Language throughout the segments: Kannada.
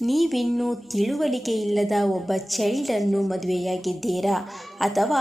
ನೀವಿನ್ನೂ ತಿಳುವಳಿಕೆ ಇಲ್ಲದ ಒಬ್ಬ ಚೈಲ್ಡನ್ನು ಮದುವೆಯಾಗಿದ್ದೀರಾ ಅಥವಾ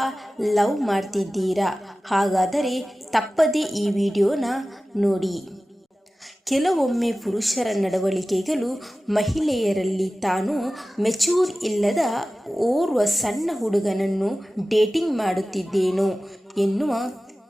ಲವ್ ಮಾಡ್ತಿದ್ದೀರಾ? ಹಾಗಾದರೆ ತಪ್ಪದೇ ಈ ವಿಡಿಯೋನ ನೋಡಿ. ಕೆಲವೊಮ್ಮೆ ಪುರುಷರ ನಡವಳಿಕೆಗಳು ಮಹಿಳೆಯರಲ್ಲಿ ತಾನು ಮೆಚೂರ್ ಇಲ್ಲದ ಓರ್ವ ಸಣ್ಣ ಹುಡುಗನನ್ನು ಡೇಟಿಂಗ್ ಮಾಡುತ್ತಿದ್ದೇನೋ ಎನ್ನುವ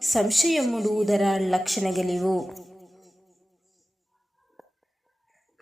ಸಂಶಯ ಮೂಡುವುದರ ಲಕ್ಷಣಗಳಿವು.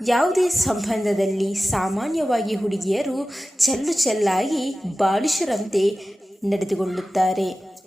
ಯಾವುದೇ ಸಂಬಂಧದಲ್ಲಿ ಸಾಮಾನ್ಯವಾಗಿ ಹುಡುಗಿಯರು ಚೆಲ್ಲು ಚೆಲ್ಲಾಗಿ ಬಾಲಿಶರಂತೆ ನಡೆದುಕೊಳ್ಳುತ್ತಾರೆ.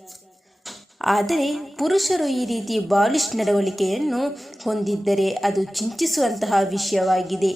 ಆದರೆ ಪುರುಷರು ಈ ರೀತಿ ಬಾಲಿಶ್ ನಡವಳಿಕೆಯನ್ನು ಹೊಂದಿದ್ದರೆ ಅದು ಚಿಂತಿಸುವಂತಹ ವಿಷಯವಾಗಿದೆ.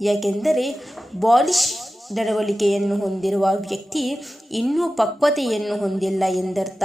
ಯಾಕೆಂದರೆ ಬಾಲಿಶ್ ನಡವಳಿಕೆಯನ್ನು ಹೊಂದಿರುವ ವ್ಯಕ್ತಿ ಇನ್ನೂ ಪಕ್ವತೆಯನ್ನು ಹೊಂದಿಲ್ಲ ಎಂದರ್ಥ.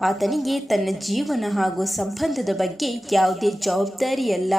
ಆತನಿಗೆ ತನ್ನ ಜೀವನ ಹಾಗೂ ಸಂಬಂಧದ ಬಗ್ಗೆ ಯಾವುದೇ ಜವಾಬ್ದಾರಿಯಲ್ಲ.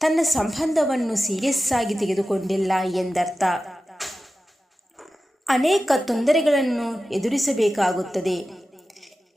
ತನ್ನ ಸಂಬಂಧವನ್ನು ಸೀರಿಯಸ್ ಆಗಿ ತೆಗೆದುಕೊಂಡಿಲ್ಲ ಎಂದರ್ಥ. ಅನೇಕ ತೊಂದರೆಗಳನ್ನು ಎದುರಿಸಬೇಕಾಗುತ್ತದೆ.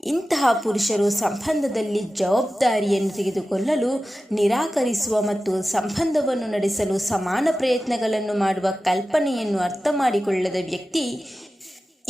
ಇಂತಹ ಪುರುಷರು ಸಂಬಂಧದಲ್ಲಿ ಜವಾಬ್ದಾರಿಯನ್ನು ತೆಗೆದುಕೊಳ್ಳಲು, ನಿರಾಕರಿಸುವ ಮತ್ತು ಸಂಬಂಧವನ್ನು ನಡೆಸಲು ಸಮಾನ ಪ್ರಯತ್ನಗಳನ್ನು ಮಾಡುವ ಕಲ್ಪನೆಯನ್ನು ಅರ್ಥ ಮಾಡಿಕೊಳ್ಳದ ವ್ಯಕ್ತಿ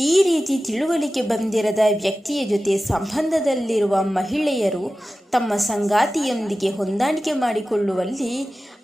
ಈ ರೀತಿ ತಿಳುವಳಿಕೆ ಬಂದಿರದ ವ್ಯಕ್ತಿಯ ಜೊತೆ ಸಂಬಂಧದಲ್ಲಿರುವ ಮಹಿಳೆಯರು ತಮ್ಮ ಸಂಗಾತಿಯೊಂದಿಗೆ ಹೊಂದಾಣಿಕೆ ಮಾಡಿಕೊಳ್ಳುವಲ್ಲಿ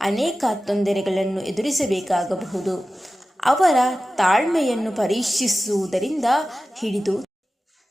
ಅನೇಕ ತೊಂದರೆಗಳನ್ನು ಎದುರಿಸಬೇಕಾಗಬಹುದು. ಅವರ ತಾಳ್ಮೆಯನ್ನು ಪರೀಕ್ಷಿಸುವುದರಿಂದ ಹಿಡಿದು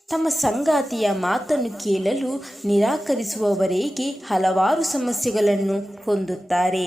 ತಮ್ಮ ಸಂಗಾತಿಯ ಮಾತನ್ನು ಕೇಳಲು ನಿರಾಕರಿಸುವವರೆಗೆ ಹಲವಾರು ಸಮಸ್ಯೆಗಳನ್ನು ಹೊಂದುತ್ತಾರೆ.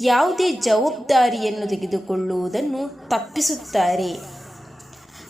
ಯಾವುದೇ ಜವಾಬ್ದಾರಿಯನ್ನು ತೆಗೆದುಕೊಳ್ಳುವುದನ್ನು ತಪ್ಪಿಸುತ್ತಾರೆ.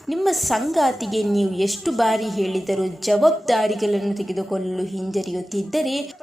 ನಿಮ್ಮ ಸಂಗಾತಿಗೆ ನೀವು ಎಷ್ಟು ಬಾರಿ ಹೇಳಿದರೂ ಜವಾಬ್ದಾರಿಗಳನ್ನು ತೆಗೆದುಕೊಳ್ಳಲು ಹಿಂಜರಿಯುತ್ತಿದ್ದರೆ,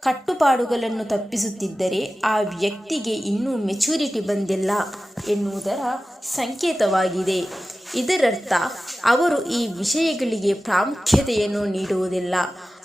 ಕಟ್ಟುಪಾಡುಗಳನ್ನು ತಪ್ಪಿಸುತ್ತಿದ್ದರೆ ಆ ವ್ಯಕ್ತಿಗೆ ಇನ್ನೂ ಮೆಚುರಿಟಿ ಬಂದಿಲ್ಲ ಎನ್ನುವುದರ ಸಂಕೇತವಾಗಿದೆ. ಇದರರ್ಥ, ಅವರು ಈ ವಿಷಯಗಳಿಗೆ ಪ್ರಾಮುಖ್ಯತೆಯನ್ನು ನೀಡುವುದಿಲ್ಲ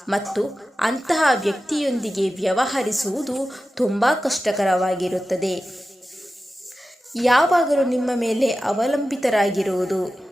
ಮತ್ತು ಅಂತಹ ವ್ಯಕ್ತಿಯೊಂದಿಗೆ ವ್ಯವಹರಿಸುವುದು ತುಂಬ ಕಷ್ಟಕರವಾಗಿರುತ್ತದೆ. ಯಾವಾಗಲೂ ನಿಮ್ಮ ಮೇಲೆ ಅವಲಂಬಿತರಾಗಿರುವುದು.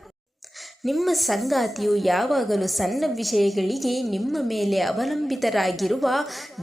ನಿಮ್ಮ ಸಂಗಾತಿಯು ಯಾವಾಗಲೂ ಸಣ್ಣ ವಿಷಯಗಳಿಗೆ ನಿಮ್ಮ ಮೇಲೆ ಅವಲಂಬಿತರಾಗಿರುವ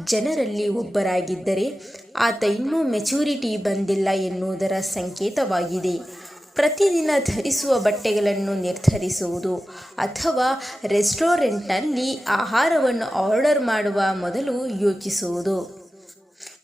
ಜನರಲ್ಲಿ ಒಬ್ಬರಾಗಿದ್ದರೆ, ಆತ ಇನ್ನೂ ಮೆಚುರಿಟಿ ಬಂದಿಲ್ಲ ಎನ್ನುವುದರ ಸಂಕೇತವಾಗಿದೆ. ಪ್ರತಿದಿನ ಧರಿಸುವ ಬಟ್ಟೆಗಳನ್ನು ನಿರ್ಧರಿಸುವುದು ಅಥವಾ ರೆಸ್ಟೋರೆಂಟ್ನಲ್ಲಿ ಆಹಾರವನ್ನು ಆರ್ಡರ್ ಮಾಡುವ ಮೊದಲು ಯೋಚಿಸುವುದು.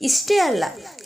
ಇಷ್ಟೇ ಅಲ್ಲ,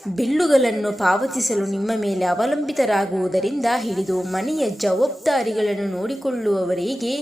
ಬಿಲ್ಲುಗಳನ್ನು ಪಾವತಿಸಲು ನಿಮ್ಮ ಮೇಲೆ ಅವಲಂಬಿತರಾಗುವುದರಿಂದ ಹಿಡಿದು ಮನೆಯ ಜವಾಬ್ದಾರಿಗಳನ್ನು ನೋಡಿಕೊಳ್ಳುವವರಿಗೆ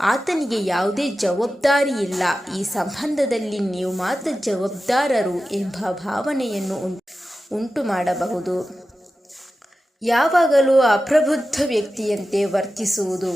ಆತನಿಗೆ ಯಾವುದೇ ಜವಾಬ್ದಾರಿ ಇಲ್ಲ. ಈ ಸಂಬಂಧದಲ್ಲಿ ನೀವು ಮಾತ್ರ ಜವಾಬ್ದಾರರು ಎಂಬ ಭಾವನೆಯನ್ನು ಉಂಟು ಮಾಡಬಹುದು. ಯಾವಾಗಲೂ ಅಪ್ರಬುದ್ಧ ವ್ಯಕ್ತಿಯಂತೆ ವರ್ತಿಸುವುದು.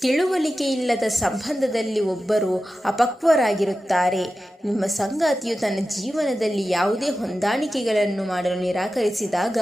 ತಿಳುವಳಿಕೆ ಇಲ್ಲದ ಸಂಬಂಧದಲ್ಲಿ ಒಬ್ಬರು ಅಪಕ್ವರಾಗಿರುತ್ತಾರೆ. ನಿಮ್ಮ ಸಂಗಾತಿಯು ತನ್ನ ಜೀವನದಲ್ಲಿ ಯಾವುದೇ ಹೊಂದಾಣಿಕೆಗಳನ್ನು ಮಾಡಲು ನಿರಾಕರಿಸಿದಾಗ,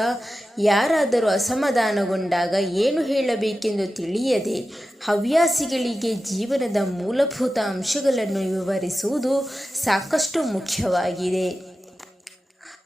ಯಾರಾದರೂ ಅಸಮಾಧಾನಗೊಂಡಾಗ ಏನು ಹೇಳಬೇಕೆಂದು ತಿಳಿಯದೆ ಹವ್ಯಾಸಿಗಳಿಗೆ ಜೀವನದ ಮೂಲಭೂತ ಅಂಶಗಳನ್ನು ವಿವರಿಸುವುದು ಸಾಕಷ್ಟು ಮುಖ್ಯವಾಗಿದೆ.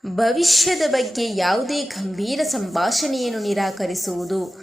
ಭವಿಷ್ಯದ ಬಗ್ಗೆ ಯಾವುದೇ ಗಂಭೀರ ಸಂಭಾಷಣೆಯನ್ನು ನಿರಾಕರಿಸುವುದು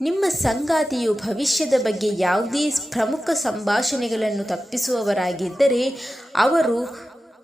ನಿಮ್ಮ ಸಂಗಾತಿಯು ಭವಿಷ್ಯದ ಬಗ್ಗೆ ಯಾವುದೇ ಪ್ರಮುಖ ಸಂಭಾಷಣೆಗಳನ್ನು ತಪ್ಪಿಸುವವರಾಗಿದ್ದರೆ ಅವರು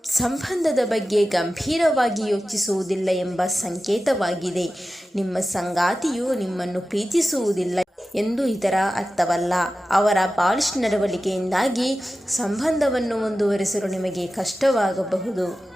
ಸಂಬಂಧದ ಬಗ್ಗೆ ಗಂಭೀರವಾಗಿ ಯೋಚಿಸುವುದಿಲ್ಲ ಎಂಬ ಸಂಕೇತವಾಗಿದೆ. ನಿಮ್ಮ ಸಂಗಾತಿಯು ನಿಮ್ಮನ್ನು ಪ್ರೀತಿಸುವುದಿಲ್ಲ ಎಂದು ಇದರ ಅರ್ಥವಲ್ಲ. ಅವರ ಬಾಲಿಶ್ ನಡವಳಿಕೆಯಿಂದಾಗಿ ಸಂಬಂಧವನ್ನು ಮುಂದುವರಿಸಲು ನಿಮಗೆ ಕಷ್ಟವಾಗಬಹುದು.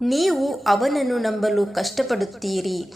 ನೀವು ಅವನನ್ನು ನಂಬಲು ಕಷ್ಟಪಡುತ್ತೀರಿ.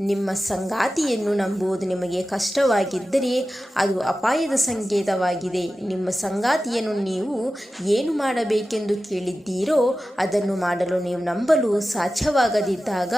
ನಿಮ್ಮ ಸಂಗಾತಿಯನ್ನು ನಂಬುವುದು ನಿಮಗೆ ಕಷ್ಟವಾಗಿದ್ದರೆ ಅದು ಅಪಾಯದ ಸಂಕೇತವಾಗಿದೆ. ನಿಮ್ಮ ಸಂಗಾತಿಯನ್ನು ನೀವು ಏನು ಮಾಡಬೇಕೆಂದು ಕೇಳಿದ್ದೀರೋ ಅದನ್ನು ಮಾಡಲು ನೀವು ನಂಬಲು ಸಾಧ್ಯವಾಗದಿದ್ದಾಗ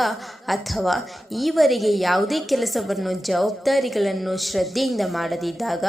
ಅಥವಾ ಈವರೆಗೆ ಯಾವುದೇ ಕೆಲಸವನ್ನು ಜವಾಬ್ದಾರಿಗಳನ್ನು ಶ್ರದ್ಧೆಯಿಂದ ಮಾಡದಿದ್ದಾಗ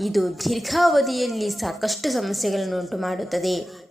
ಇದು ದೀರ್ಘಾವಧಿಯಲ್ಲಿ ಸಾಕಷ್ಟು ಸಮಸ್ಯೆಗಳನ್ನು ಉಂಟು ಮಾಡುತ್ತದೆ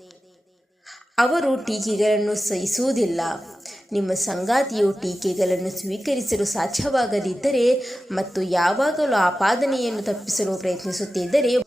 ಅವರು ಟೀಕೆಗಳನ್ನು ಸಹಿಸುವುದಿಲ್ಲ. ನಿಮ್ಮ ಸಂಗಾತಿಯು ಟೀಕೆಗಳನ್ನು ಸ್ವೀಕರಿಸಲು ಸಾಧ್ಯವಾಗದಿದ್ದರೆ ಮತ್ತು ಯಾವಾಗಲೂ ಆಪಾದನೆಯನ್ನು ತಪ್ಪಿಸಲು ಪ್ರಯತ್ನಿಸುತ್ತಿದ್ದರೆ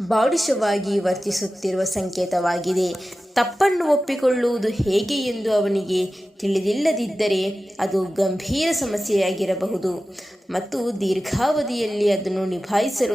ಬಾಡಿಶವಾಗಿ ವರ್ತಿಸುತ್ತಿರುವ ಸಂಕೇತವಾಗಿದೆ. ತಪ್ಪನ್ನು ಒಪ್ಪಿಕೊಳ್ಳುವುದು ಹೇಗೆ ಎಂದು ಅವನಿಗೆ ತಿಳಿದಿಲ್ಲದಿದ್ದರೆ ಅದು ಗಂಭೀರ ಸಮಸ್ಯೆಯಾಗಿರಬಹುದು ಮತ್ತು ದೀರ್ಘಾವಧಿಯಲ್ಲಿ ಅದನ್ನು ನಿಭಾಯಿಸಲು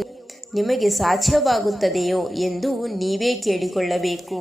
ನಿಮಗೆ ಸಾಧ್ಯವಾಗುತ್ತದೆಯೋ ಎಂದು ನೀವೇ ಕೇಳಿಕೊಳ್ಳಬೇಕು.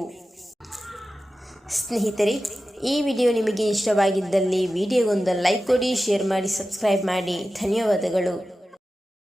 ಸ್ನೇಹಿತರೆ ಈ ವಿಡಿಯೋ ನಿಮಗೆ ಇಷ್ಟವಾಗಿದ್ದಲ್ಲಿ ವಿಡಿಯೋಗೊಂದು ಲೈಕ್ ಕೊಡಿ ಶೇರ್ ಮಾಡಿ ಸಬ್ಸ್ಕ್ರೈಬ್ ಮಾಡಿ. ಧನ್ಯವಾದಗಳು.